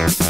Bye.